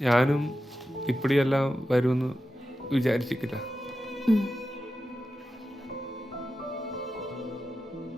ഞാനും ഇപ്പടിയെല്ലാം വരുമെന്ന് വിചാരിച്ചിട്ടില്ല ம்.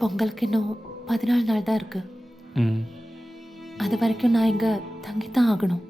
பொங்கலுக்கு இன்னும் பதினாலு நாள் தான் இருக்கு ഉം. அது வரைக்கும் நான் இங்க தங்கித்தான் ஆகணும்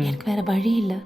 எனக்கு வேற வழி இல்லை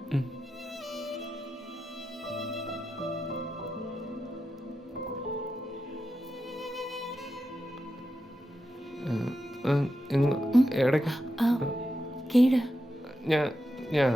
ഞാൻ.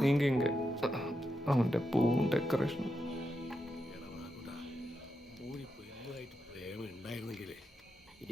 നീങ്ക ഇങ്ക അവന്റെ പൂവും ഡെക്കറേഷനും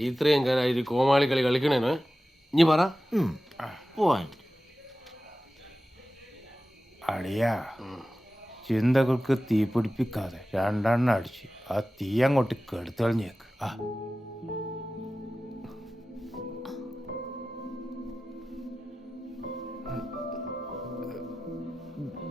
ഇത്രയും കാലമായിട്ട് കോമാളി കളി കളിക്കണേന്? ഇനി പറ. അളിയാ ചിന്തകൾക്ക് തീ പിടിപ്പിക്കാതെ രണ്ടെണ്ണം അടിച്ച് ആ തീ അങ്ങോട്ട് കെടുത്ത് കളഞ്ഞേക്ക് ആ.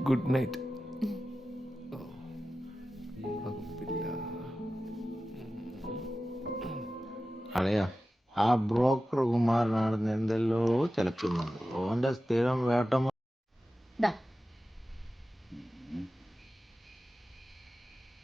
Good night. അറിയാ ആ ബ്രോക്കർ കുമാരനാണെന്ന് എന്തെല്ലോ ചിലക്കുന്നുണ്ട് ഓന്റെ സ്ഥിരം വേട്ടം ദാ.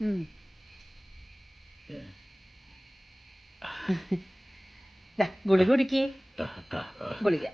ഉം. ദാ, ഗുളിക കുടിക്കേ. ഗുളിക.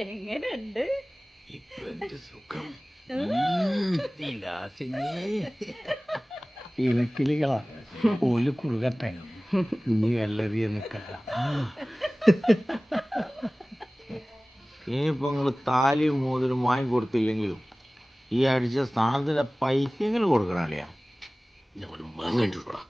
എങ്ങനെയുണ്ട്? ഇലക്കിളികളാ ഓൽ കുറുകട്ടെ. ഇനി വെള്ളറിയ നിക്ക ഇനിയിപ്പോ നിങ്ങൾ താലിയും മോതിരം വാങ്ങിക്കൊടുത്തില്ലെങ്കിലും ഈ അടിച്ച സ്ഥാനത്തിന്റെ പൈസയെങ്കിലും കൊടുക്കണം അല്ലയാ ഞാൻ ഒരു മാങ്ങാണ്ടി വിടടാ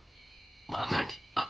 മാങ്ങാണ്ടി ആ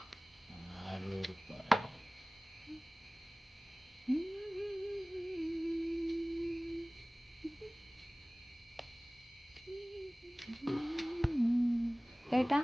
ഏട്ടാ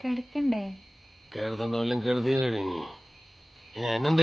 കിടക്കണ്ടേ കേൾത്തണ്ടോലും കെടുത്തി കഴിഞ്ഞു എന്നെന്ത്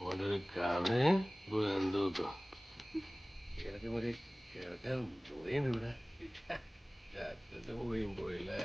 ഓന്റെ ഒരു കഥ എന്തോ കിടക്ക് മതി കിടക്കാൻ പോയിണ്ട് ഇവിടെ. രാത്രി പോയും പോയില്ലേ?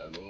അതോ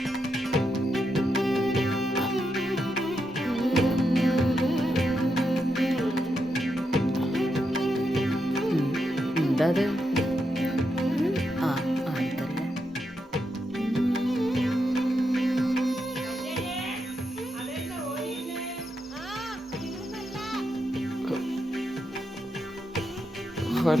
ഇത്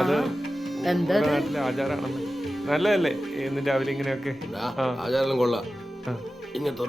അത് എന്താ നമ്മുടെ നാട്ടിലെ ആചാരാണെന്ന്. നല്ലതല്ലേ എന്നും രാവിലെ ഇങ്ങനെയൊക്കെ? ആചാരം കൊള്ളാം. ഇങ്ങനത്തെ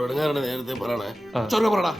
നേരത്തെ പറയണേ. ചൊല്ല പറടാ.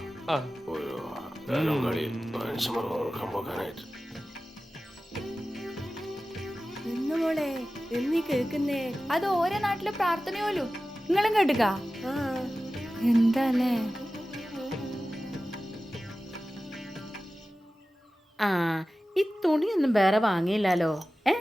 മനുഷ്യന്മാർ ഓർക്കാൻ പോക്കാനായിട്ട് മോളെ എന്നീ കേൾക്കുന്നേ? അത് ഓരോ നാട്ടിലെ പ്രാർത്ഥനയോലു? നിങ്ങളും കേട്ടുക. എന്താല്ലേ ആ ഈ തുണിയൊന്നും വേറെ വാങ്ങിയില്ലല്ലോ ഏ?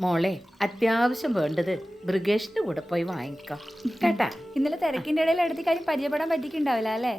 മോളെ അത്യാവശ്യം വേണ്ടത് ബ്രിഗേഷിന്റെ കൂടെ പോയി വാങ്ങിക്കാം. കേട്ടാ? ഇന്നലെ തിരക്കിന്റെ ഇടയിൽ അടുത്ത് കാര്യം പരിചയപ്പെടാൻ പറ്റിയിട്ടുണ്ടാവില്ല അല്ലേ?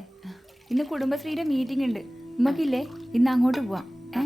ഇന്ന് കുടുംബശ്രീയുടെ മീറ്റിംഗ് ഉണ്ട്. ഉമ്മക്കില്ലേ? ഇന്ന് അങ്ങോട്ട് പോവാം. ഏ?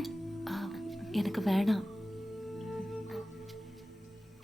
എനിക്ക് വേണം.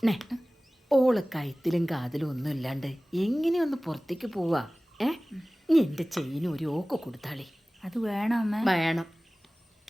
നെ. ഓൾ കഴുത്തിലും കാതിലും ഒന്നും ഇല്ലാണ്ട് എങ്ങനെയൊന്ന് പുറത്തേക്ക് പോവാ? ഏ? നീ എന്റെ ചെയിന് ഒരു ഓക്ക് കൊടുത്താളി. അത് വേണം അമ്മ? വേണം.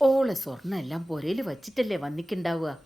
ഓളെ സ്വർണ എല്ലാം പുരയിൽ വച്ചിട്ടല്ലേ വന്നിക്കുണ്ടാവുക.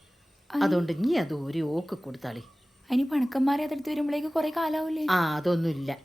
അതുകൊണ്ട് നീ അത് ഒരു ഓക്ക് കൊടുത്താളി. അതിന് പണക്കന്മാരെ അതെടുത്ത് വരുമ്പോഴേക്ക് കുറെ കാലാവൂലേ? ആ അതൊന്നുമില്ല.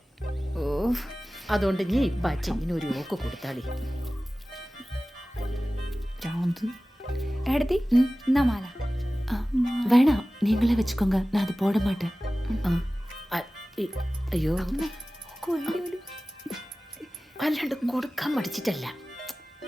ഓ അതുകൊണ്ട് നീ ഇപ്പം ആ ചെയിന് ഒരു ഓക്ക് കൊടുത്താളി. ചാന്ത്. എടുത്തി എന്നാ മാല? வேணாம் நீங்களே வச்சுக்கோங்க நான் அது போட மாட்டேன் ആ, അ- ഈ- അയ്യോ ഒക്കെ വേണ്ടി വരും അല്ലാണ്ട് കൊടുക്കാൻ മടിച്ചിട്ടല്ല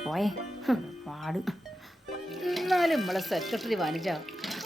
പോയേ പാട് എന്നാലും നമ്മളെ സെക്രട്ടറി വനജ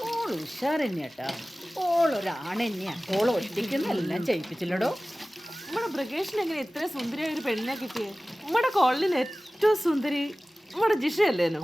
ഓൾ ഉഷാർ തന്നെയാട്ടാ ഓളൊരാണ് തന്നെയാ ഓൾ ഒറ്റയ്ക്കെന്നെല്ലാം ചെയ്യിപ്പിച്ചില്ലടോ നമ്മുടെ ബ്രിഗേഷിന് എങ്ങനെ ഇത്ര സുന്ദരിയായ ഒരു പെണ്ണിനെ കിട്ടിയേ നമ്മുടെ കോളനിയിൽ ഏറ്റവും സുന്ദരി നമ്മുടെ ജിഷയല്ലേനോ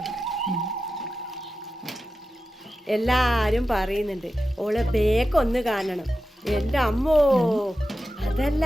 എല്ലാരും പറയുന്നുണ്ട് ഓളെ ബേക്കൊന്ന് കാണണം എന്റെ അമ്മോ അതല്ല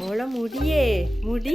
ഓളെ മുടിയേ മുടി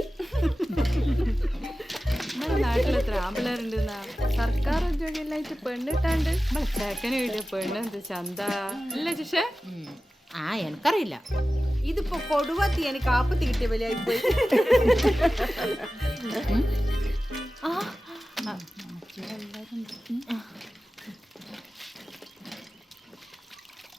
നാട്ടിൽ എത്ര ആമ്പിള്ളേരുണ്ടെന്നാ സർക്കാർ പെണ്ണിട്ടാണ്ട് ചെക്കന് ചന്ത അല്ല ജിഷേ ആ എനിക്കറിയില്ല ഇതിപ്പോ കൊടുവത്തി എനിക്ക് ആപ്പത്തി കിട്ടിയ വിലയായി പോയി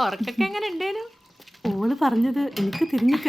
ഉറക്കൊക്കെ എങ്ങനെ ഉണ്ടേനു? ഓൾ പറഞ്ഞത് എനിക്ക് തിരിഞ്ഞിക്ക.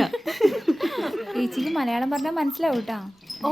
ചേച്ചിക്ക് മലയാളം പറഞ്ഞാൽ മനസ്സിലാവും കേട്ടാ ഓ.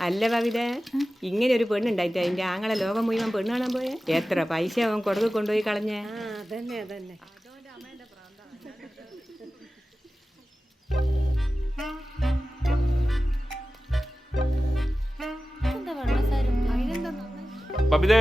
അല്ല കവിത ഇങ്ങനെ ഒരു പെണ്ണുണ്ടായിട്ട് അതിന്റെ ആങ്ങളെ ലോകം മുഴുവൻ പെണ്ണ് കാണാൻ പോയെ? എത്ര പൈസ അവൻ കൊടുക്ക കൊണ്ടുപോയി കളഞ്ഞേ? അതന്നെ അതന്നെ. ബബിതേ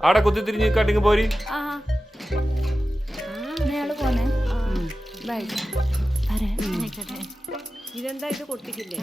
ആടെ കുത്തി തിരിഞ്ഞ് കട്ടിങ് പോരി. ഇതെന്താ ഇത് കൊട്ടിക്കില്ലേ?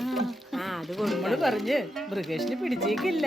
ആ. അത് കൊടുക്കും പറഞ്ഞ് മൃഗേഷിന് പിടിച്ചേക്കില്ല.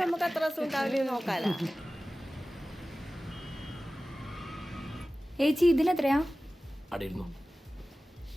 നമുക്ക് അത്ര അസുഖം ഉണ്ടാവില്ല നോക്കാലോ. ഏച്ചി ഇരുന്നു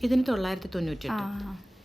ഇതിന് തൊള്ളായിരത്തി തൊണ്ണൂറ്റി ആ.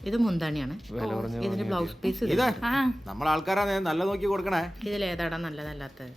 ഇത് മുന്താണിയാണ്. ഇതിന്റെ ബ്ലൗസ് പീസ് നമ്മൾ ആൾക്കാരാണ് നല്ല നോക്കി കൊടുക്കണേ. ഇതിൽ ഏതാടാ നല്ലതല്ലാത്തത്?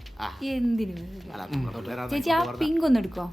ചേച്ചി ആ പിങ്ക് ഒന്ന് എടുക്കോ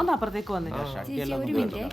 ഒന്ന് അപ്പുറത്തേക്ക് വന്നില്ല ചേച്ചി ഒരു മിനിറ്റ്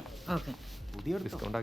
ഡിസ്കൗണ്ട്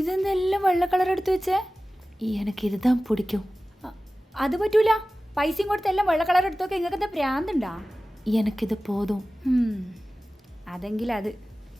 ഇതെന്തെല്ലാം വെള്ള കളർ എടുത്തു വെച്ചേ? എനക്ക് ഇരുതാൻ പിടിക്കും. അത് പറ്റൂല? പൈസയും കൊടുത്തെല്ലാം വെള്ള കളർ എടുത്തൊക്കെ നിങ്ങൾക്ക് ഭ്രാന്തുണ്ടാ എനിക്കിത് പോതും. അതെങ്കിൽ അത്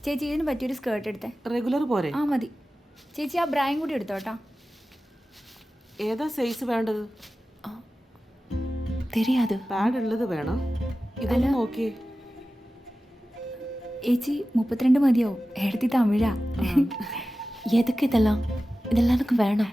ചേച്ചി ഇതിന് പറ്റിയൊരു സ്കേർട്ട് എടുത്തേ. റെഗുലർ പോരെ? ആ മതി. ചേച്ചി ആ ബ്രായും കൂടി എടുത്തോട്ടോ ഏതാ സൈസ് വേണ്ടത്? തെരിയാത്. പാഡ് വേണം. ഇതെല്ലാം നോക്കിയേ ഏച്ചി മുപ്പത്തിരണ്ട് മതിയോ എടുത്തി തമിഴാ. ഏതൊക്കെ ഇതെല്ലാം? ഇതെല്ലാം എനിക്ക് വേണം.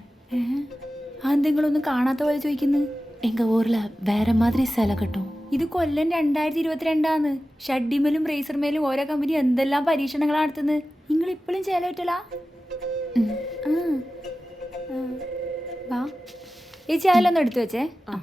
ആ എന്തെങ്കിലും ഒന്നും കാണാത്ത പോലെ ചോദിക്കുന്നു. எங்க ஊர்ல வேற மாதிரி சேலை கட்டும் ഇത് കൊല്ലം രണ്ടായിരത്തി ഇരുപത്തിരണ്ടാന്ന് ഷഡ്ഡിമേലും റേസർമേലും ഓരോ കമ്പനി എന്തെല്ലാം പരീക്ഷണങ്ങളാണ് നടത്തുന്നത് നിങ്ങൾ ഇപ്പോഴും ചേലറ്റല വാ ചേച്ചി അതിലൊന്നും എടുത്തു വെച്ചേ ആ.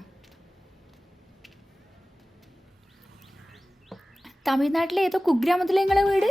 തമിഴ്നാട്ടിലെ ഏതോ കുഗ്രാമത്തിലെ നിങ്ങളെ വീട്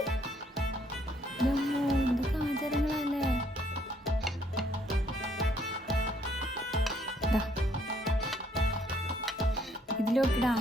ഇതിലോട്ടിടാം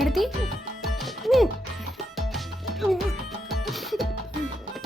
എടുത്തി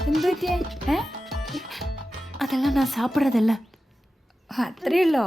എന്ത് പറ്റിയേ ഏ அதெல்லாம் நான் சாப்பிட்றதில்ல അത്രേ ഉള്ളോ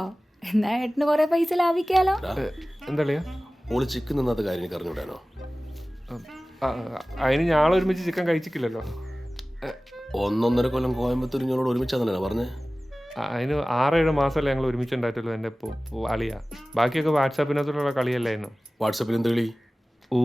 എന്നാ ഏട്ടന് കുറെ പൈസ ലാഭിക്കാലോ എന്താ കളിയാ ഓള് ചിക്ക് നിന്നാത്ത കാര്യം എനിക്ക് അറിഞ്ഞൂടാനോ അതിന് ഞാളെ ഒരുമിച്ച് ചിക്കൻ കഴിച്ചിട്ടില്ലല്ലോ ഒന്നൊന്നര കൊല്ലം കോയമ്പത്തൂർ ഞങ്ങളോട് ഒരുമിച്ചാന്നല്ലേ പറഞ്ഞേ അതിന് ആറേഴ് മാസമല്ലേ ഞങ്ങൾ ഒരുമിച്ച് ഉണ്ടായിട്ടുള്ളൂ എന്റെ അളിയാ. ബാക്കിയൊക്കെ വാട്സാപ്പിനകത്തുള്ള കളിയല്ലായിരുന്നു? വാട്സാപ്പിൽ എന്ത് കളി? ഓ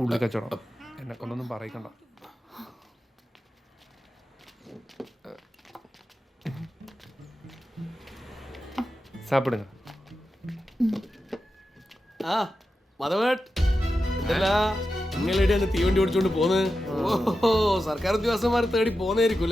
ഉള്ളി കച്ചവടം. എന്നെ കൊണ്ടൊന്നും പറയിക്കണ്ട. സാപ്പിടുങ്ങ ആ മതവേട്ട് തീവണ്ടി ഓടിച്ചോണ്ട് പോന്ന്. ഓ സർക്കാർ ഉദ്യോഗസ്ഥന്മാർ തേടി പോന്നേരിക്കും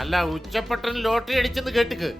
അല്ലേ ഉച്ചപ്പെട്ടൻ ലോട്ടറി അടിച്ചെന്ന് കേട്ടിക്ക്.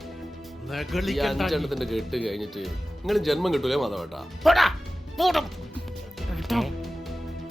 ഈ അഞ്ചെണ്ണത്തിന്റെ കെട്ട് കഴിഞ്ഞിട്ട് നിങ്ങൾ ജന്മം കിട്ടൂലേ മതവേട്ടാ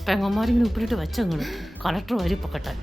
പെങ്ങന്മാരിങ്ങനെ ഉപ്പിലിട്ട് വെച്ചങ്ങൾ കളക്ടർ വരി പൊക്കട്ടെ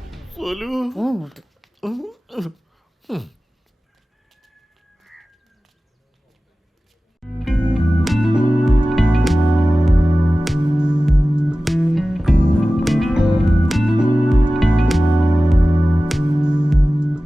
ഓ ഇങ്ങോട്ട്.